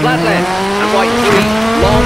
flat left, and right three, long.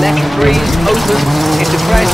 Left three, open, into crest.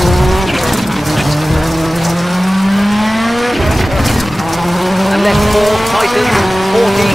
And left four, tighten, 40.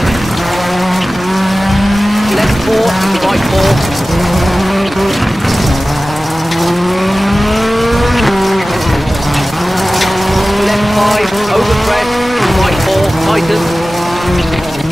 Left four, right four. Left five, over crest, right four, tighten.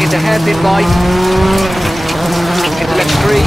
Into hairpin right. Into left three.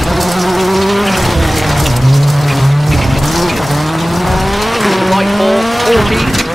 Into right four, 40.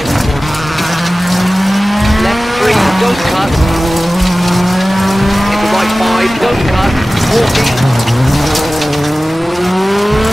Left three, don't cut. Into right five, don't cut, 40.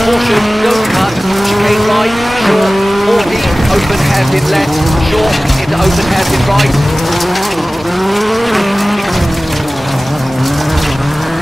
Caution, don't cut, chicane right, short, 40, open hairpin left, short, into open hairpin right.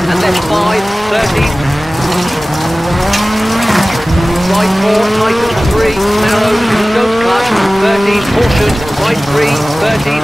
And left 5, 30. Right 4, tighten 3, narrow, don't cut, 30, caution, right 3, 30.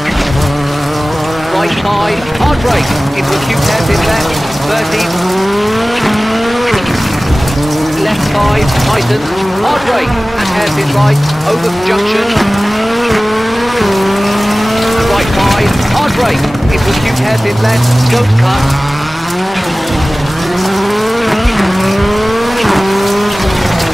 Right 5, hard brake, into acute hairpin left, 30 left five, tighten, hard brake, and hairpin right, over junction. And right five, hard brake, into acute hairpin left, don't cut.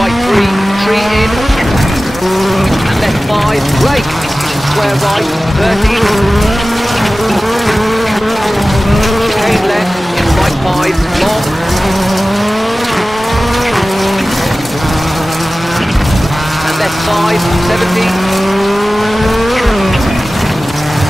Right three, tree in. And left five, brake, square right, 30. Chicane left, right five, long. And left five, 70.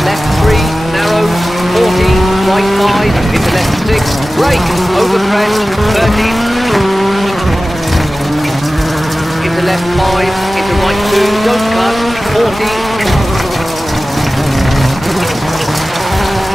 Left three, narrows, 40. Right five, into left six, brake, over crest, 30. Left five, into right two, don't cut, 40.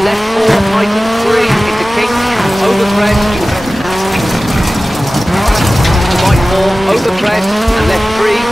left four, tighten three, into kink, over crest. Right four, over crest, and left three.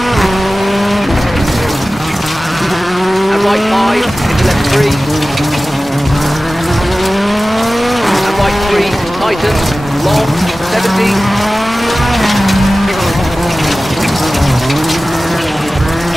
And right five, into left three. And right three, tighten, long, 70.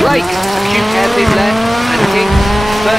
Brake, acute hairpin left, and kink, 30. and left four, into right three, brake, tighten, square right, 30, and left six, tighten five, into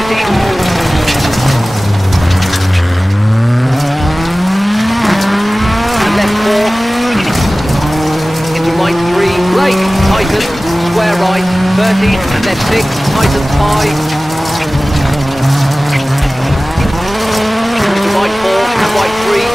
right four, and right three,